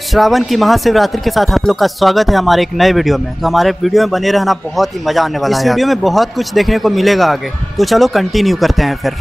श्रावण की महाशिवरात्रि के साथ आप लोग का स्वागत है हमारे एक नए वीडियो में। तो हमारे वीडियो में बने रहना बहुत ही मज़ा आने वाला इस है इस वीडियो में बहुत कुछ देखने को मिलेगा आगे। तो चलो कंटिन्यू करते हैं फिर।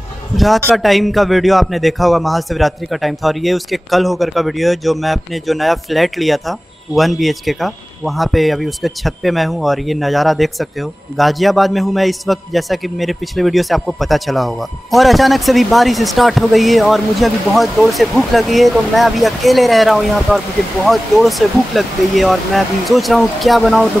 रात का टाइम का वीडियो आपने देखा होगा महाशिवरात्रि का टाइम था और ये उसके कल होकर का वीडियो है जो मैं अपने जो नया फ्लैट लिया था वन बी का। वहाँ पे, अभी उसके छत पे मैं हूँ और ये नज़ारा देख सकते हो। गाजियाबाद में हूँ मैं इस वक्त, जैसा कि मेरे पिछले वीडियो से आपको पता चला होगा। और अचानक से भी बारिश स्टार्ट हो गई है और मुझे अभी बहुत ज़ोर से भूख लगी है तो मैं अभी अकेले रह रहा हूँ यहाँ पर और मुझे बहुत ज़ोर से भूख लग गई है और मैं अभी सोच रहा हूँ क्या बनाऊँ तो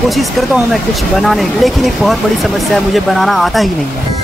कोशिश करता हूँ मैं कुछ बनाने की, लेकिन एक बहुत बड़ी समस्या है, मुझे बनाना आता ही नहीं है।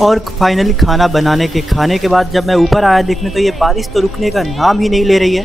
और फाइनली खाना बनाने के खाने के बाद जब मैं ऊपर आया देखने तो ये बारिश तो रुकने का नाम ही नहीं ले रही है.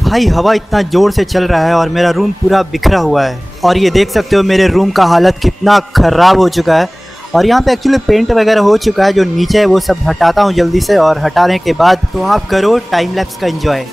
भाई हवा इतना ज़ोर से चल रहा है और मेरा रूम पूरा बिखरा हुआ है। और ये देख सकते हो मेरे रूम का हालत कितना ख़राब हो चुका है। और यहाँ पे एक्चुअली पेंट वगैरह हो चुका है, जो नीचे है, वो सब हटाता हूँ जल्दी से और हटाने के बाद तो आप करो टाइम लैप्स का एंजॉय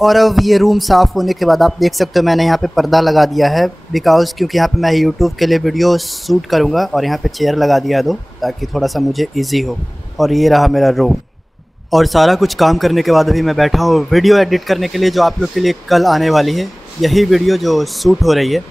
और अब ये रूम साफ़ होने के बाद आप देख सकते हो मैंने यहाँ पे पर्दा लगा दिया है बिकॉज़ क्योंकि यहाँ पे मैं यूट्यूब के लिए वीडियो शूट करूँगा और यहाँ पे चेयर लगा दिया दो, ताकि थोड़ा सा मुझे इजी हो। और ये रहा मेरा रूम और सारा कुछ काम करने के बाद अभी मैं बैठा हूँ वीडियो एडिट करने के लिए, जो आप लोग के लिए कल आने वाली है। यही वीडियो जो शूट हो रही है।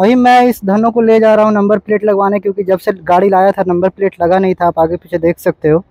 अभी मैं इस धनों को ले जा रहा हूँ नंबर प्लेट लगवाने, क्योंकि जब से गाड़ी लाया था नंबर प्लेट लगा नहीं था, आप आगे पीछे देख सकते हो।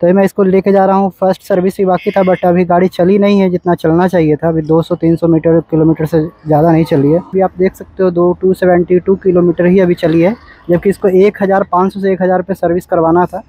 तो मैं इसको लेके जा रहा हूँ। फ़र्स्ट सर्विस भी बाकी था बट अभी गाड़ी चली नहीं है जितना चलना चाहिए था। अभी 200-300 मीटर, किलोमीटर से ज़्यादा नहीं चली है। अभी आप देख सकते हो, दो टू सेवेंटी टू किलोमीटर ही अभी चली है, जबकि इसको एक हज़ार पाँच सौ से एक हज़ार पे सर्विस करवाना था।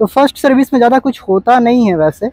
तो फ़र्स्ट सर्विस में ज़्यादा कुछ होता नहीं है वैसे।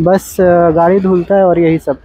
बस गाड़ी धुलता है और यही सब।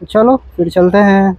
तो चलो, फिर चलते हैं।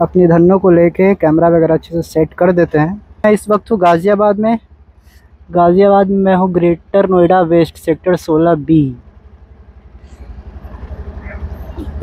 अपनी धनों को लेके कैमरा वगैरह अच्छे से सेट कर देते हैं। मैं इस वक्त हूँ गाज़ियाबाद में। गाज़ियाबाद में मैं हूँ greater Noida west sector 16 B.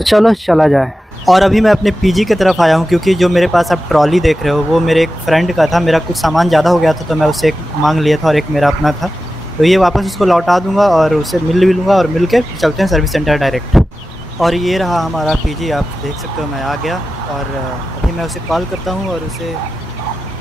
चलो, चला जाए। और अभी मैं अपने पीजी की तरफ़ आया हूँ, क्योंकि जो मेरे पास आप ट्रॉली देख रहे हो, वो मेरे एक फ्रेंड का था, मेरा कुछ सामान ज़्यादा हो गया था तो मैं उसे एक मांग लिया था और एक मेरा अपना था। तो ये वापस उसको लौटा दूँगा और उसे मिल भी लूँगा और मिल चलते हैं सर्विस सेंटर डायरेक्ट। और ये रहा हमारा पीजी, आप देख सकते हो मैं आ गया और अभी मैं उसे कॉल करता हूँ और उसे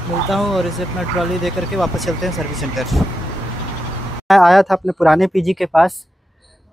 मिलता हूँ और इसे अपना ट्रॉली दे करके वापस चलते हैं सर्विस सेंटर। मैं आया था अपने पुराने पीजी के पास।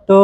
तो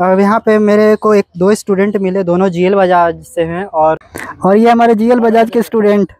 अब यहाँ पे मेरे को एक दो स्टूडेंट मिले दोनों जीएल बजाज से हैं और और ये हमारे जीएल बजाज के स्टूडेंट।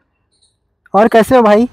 और कैसे हो भाई?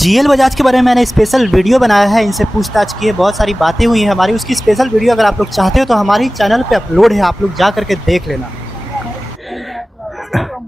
जीएल बजाज के बारे में मैंने स्पेशल वीडियो बनाया है इनसे पूछताछ की है बहुत सारी बातें हुई हैं हमारी। उसकी स्पेशल वीडियो अगर आप लोग चाहते हो तो हमारी चैनल पे अपलोड है आप लोग जा करके देख लेना।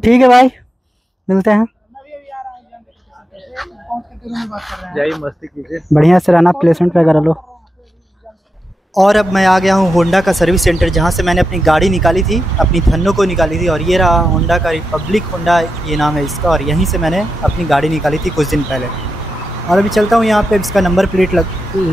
ठीक है भाई मिलते हैं। बढ़िया से रहना प्लेसमेंट वगैरह लो। और अब मैं आ गया हूँ होंडा का सर्विस सेंटर जहाँ से मैंने अपनी गाड़ी निकाली थी अपनी धन्नो को निकाली थी और ये रहा होंडा का रिपब्लिक होंडा ये नाम है इसका और यहीं से मैंने अपनी गाड़ी निकाली थी कुछ दिन पहले। और अभी चलता हूँ यहाँ पे इसका नंबर प्लेट लग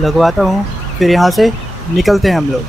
लगवाता हूँ फिर यहाँ से निकलते हैं हम लोग।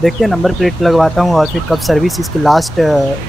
देखते हैं नंबर प्लेट लगवाता हूँ और फिर कब सर्विस इसकी लास्ट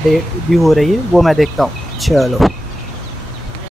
डेट भी हो रही है वो मैं देखता हूँ। चलो।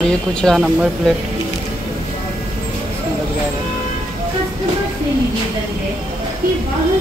ये कुछ रहा नंबर प्लेट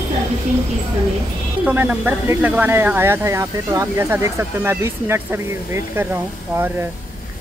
के तो मैं नंबर प्लेट लगवाने आया था यहाँ पे तो आप जैसा देख सकते हो, मैं 20 मिनट से भी वेट कर रहा हूँ। और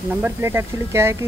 नंबर प्लेट एक्चुअली क्या है कि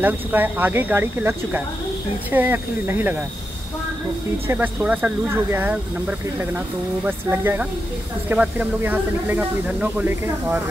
लग चुका है, आगे गाड़ी के लग चुका है। पीछे एक्चुअली नहीं लगा है। तो पीछे बस थोड़ा सा लूज हो गया है नंबर प्लेट लगना तो वो बस लग जाएगा। उसके बाद फिर हम लोग यहाँ से निकलेंगे अपनी धनों को लेके, और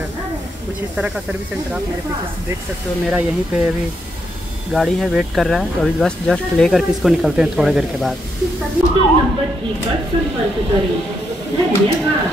कुछ इस तरह का सर्विस सेंटर आप मेरे पीछे से देख सकते हो। मेरा यहीं पे अभी गाड़ी है वेट कर रहा है। तो अभी बस जस्ट ले करके इसको निकलते हैं थोड़ी देर के बाद। सभी के नंबर एक पर संपर्क करें। धन्यवाद।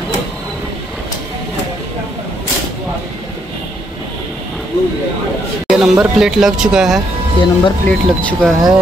ये नंबर प्लेट लग चुका है। ये नंबर प्लेट लग चुका है।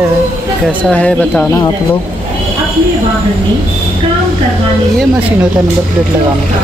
कैसा है बताना आप लोग। अपने वाहन में काम करवाने ये मशीन होता है नंबर प्लेट लगाने का।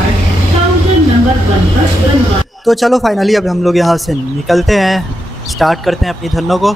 तो चलो फाइनली अब हम लोग यहाँ से निकलते हैं। स्टार्ट करते हैं अपनी धनों को।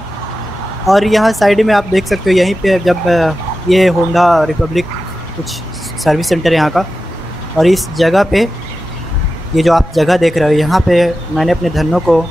और यहाँ साइड में आप देख सकते हो यहीं पे जब ये होंडा रिपब्लिक कुछ सर्विस सेंटर यहाँ का। और इस जगह पे, ये जो आप जगह देख रहे हो, यहाँ पे मैंने अपने धनों को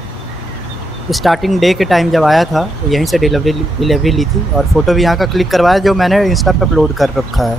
स्टार्टिंग डे के टाइम जब आया था तो यहीं से डिलीवरी डिलीवरी ली थी और फ़ोटो भी यहाँ का क्लिक करवाया जो मैंने इंस्टा पर अपलोड कर रखा है।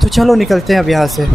तो चलो निकलते हैं अब यहाँ से।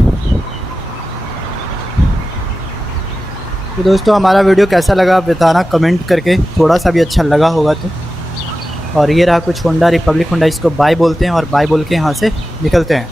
तो दोस्तों, हमारा वीडियो कैसा लगा बताना कमेंट करके, थोड़ा सा भी अच्छा लगा होगा तो। और ये रहा कुछ होंडा रिपब्लिक होंडा इसको बाय बोलते हैं और बाय बोल के यहाँ से निकलते हैं।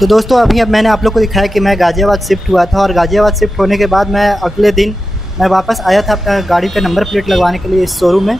तो दोस्तों, अभी अब मैंने आप लोग को दिखाया कि मैं गाज़ियाबाद शिफ्ट हुआ था और गाज़ियाबाद शिफ्ट होने के बाद मैं अगले दिन मैं वापस आया था अपना गाड़ी का नंबर प्लेट लगवाने के लिए इस शोरूम में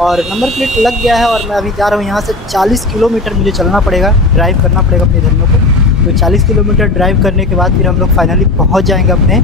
और नंबर प्लेट लग गया है और मैं अभी जा रहा हूँ यहाँ से 40 किलोमीटर मुझे चलना पड़ेगा ड्राइव करना पड़ेगा अपने धंधों को। तो 40 किलोमीटर ड्राइव करने के बाद फिर हम लोग फाइनली पहुँच जाएँगे अपने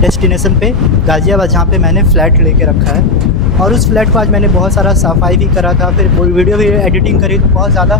डेस्टिनेशन पे, गाज़ियाबाद, जहाँ पे मैंने फ़्लैट लेके रखा है। और उस फ्लैट को आज मैंने बहुत सारा सफ़ाई भी करा था, फिर वीडियो भी एडिटिंग करी तो बहुत ज़्यादा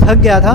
थक गया था।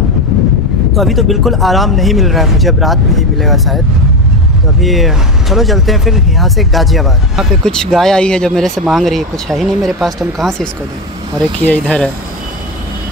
तो अभी तो बिल्कुल आराम नहीं मिल रहा है, मुझे अब रात में ही मिलेगा शायद। तो अभी चलो चलते हैं फिर यहाँ से गाज़ियाबाद। यहाँ पे कुछ गाय आई है जो मेरे से मांग रही है, कुछ है ही नहीं मेरे पास तो हम कहाँ से इसको दें? और एक ये इधर है।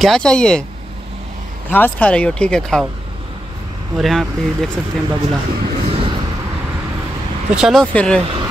क्या चाहिए? घास खा रही हो, ठीक है, खाओ। और यहाँ पे देख सकते हैं बगुला तो चलो फिर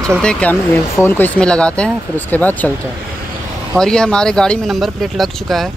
चलते हैं, कैम फ़ोन को इसमें लगाते हैं, फिर उसके बाद चलते हैं। और ये हमारे गाड़ी में नंबर प्लेट लग चुका है।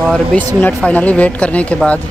और 20 मिनट फाइनली वेट करने के बाद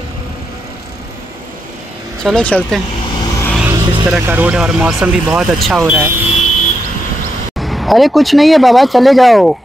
चलो चलते हैं। इस तरह का रोड है और मौसम भी बहुत अच्छा हो रहा है। अरे कुछ नहीं है बाबा, चले जाओ।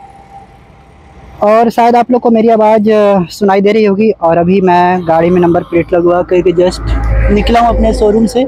और शायद आप लोग को मेरी आवाज़ सुनाई दे रही होगी। और अभी मैं गाड़ी में नंबर प्लेट लगवा करके जस्ट निकला हूँ अपने शोरूम से।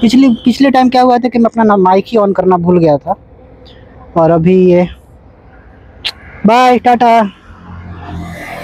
पिछली, पिछले टाइम क्या हुआ था कि मैं अपना ना माइक ही ऑन करना भूल गया था। और अभी ये बाय टाटा।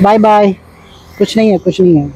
बाय बाय कुछ नहीं है, कुछ नहीं है।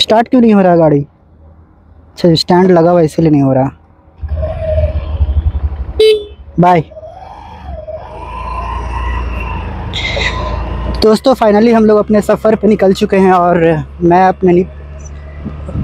स्टार्ट क्यों नहीं हो रहा गाड़ी? अच्छा स्टैंड लगा हुआ इसीलिए नहीं हो रहा। बाय दोस्तों फाइनली हम लोग अपने सफ़र पे निकल चुके हैं और मैं अपने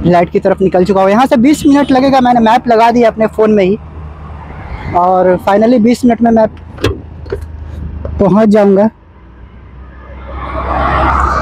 फ़्लाइट की तरफ़ निकल चुका हूँ। यहाँ से 20 मिनट लगेगा, मैंने मैप लगा दिया अपने फ़ोन में ही। और फाइनली 20 मिनट में मैं पहुँच जाऊँगा।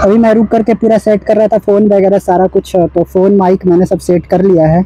अभी मैं रुक करके पूरा सेट कर रहा था फ़ोन वगैरह सारा कुछ तो फ़ोन माइक मैंने सब सेट कर लिया है।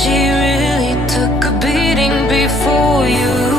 She really took a beating before. You.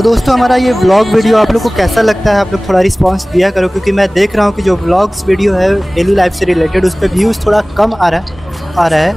तो दोस्तों, हमारा ये ब्लॉग वीडियो आप लोग को कैसा लगता है? आप लोग थोड़ा रिस्पांस दिया करो, क्योंकि मैं देख रहा हूँ कि जो ब्लॉग्स वीडियो है डेली लाइफ से रिलेटेड उस पर व्यूज़ थोड़ा कम आ रहा आ रहा है।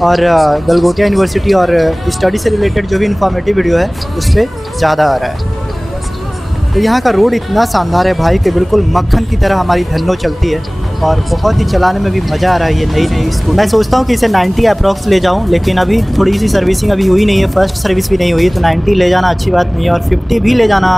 और गलगोटिया यूनिवर्सिटी और स्टडी से रिलेटेड जो भी इंफॉर्मेटिव वीडियो है, उस पर ज़्यादा आ रहा है। तो यहाँ का रोड इतना शानदार है भाई कि बिल्कुल मक्खन की तरह हमारी धन्नो चलती है। और बहुत ही चलाने में भी मज़ा आ रहा है ये नई नई स्कूल मैं सोचता हूँ कि इसे 90 अप्रॉक्स ले जाऊँ, लेकिन अभी थोड़ी सी सर्विसिंग अभी हुई नहीं है। फ़र्स्ट सर्विस भी नहीं हुई तो 90 ले जाना अच्छी बात नहीं है और 50 भी ले जाना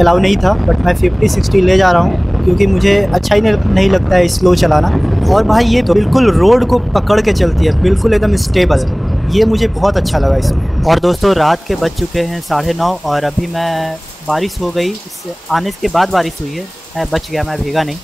अलाउ नहीं था बट मैं 50 60 ले जा रहा हूँ, क्योंकि मुझे अच्छा ही नहीं लगता है स्लो चलाना। और भाई ये बिल्कुल रोड को पकड़ के चलती है, बिल्कुल एकदम स्टेबल ये मुझे बहुत अच्छा लगा इसमें। और दोस्तों, रात के बज चुके हैं साढ़े नौ और अभी मैं बारिश हो गई, इससे आने के बाद बारिश हुई है। मैं बच गया, मैं भीगा नहीं।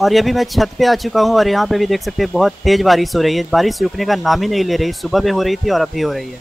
और ये भी मैं छत पे आ चुका हूँ और यहाँ पे भी देख सकते हैं, बहुत तेज़ बारिश हो रही है। बारिश रुकने का नाम ही नहीं ले रही, सुबह में हो रही थी और अभी हो रही है।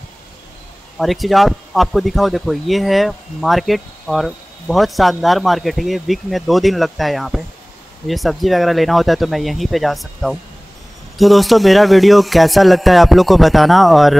और एक चीज़ आप, आपको दिखाओ देखो, ये है मार्केट और बहुत शानदार मार्केट है। ये वीक में दो दिन लगता है यहाँ पे। मुझे सब्ज़ी वगैरह लेना होता है तो मैं यहीं पे जा सकता हूँ। तो दोस्तों, मेरा वीडियो कैसा लगता है आप लोग को बताना और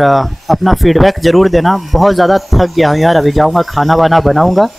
अपना फीडबैक ज़रूर देना। बहुत ज़्यादा थक गया हूँ यार, अभी जाऊँगा, खाना वाना बनाऊँगा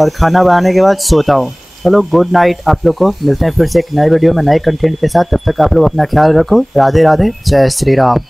और खाना बनाने के बाद सोता हूँ। चलो गुड नाइट आप लोग को। मिलते हैं फिर से एक नए वीडियो में नए कंटेंट के साथ। तब तक आप लोग अपना ख्याल रखो। राधे राधे जय श्री राम।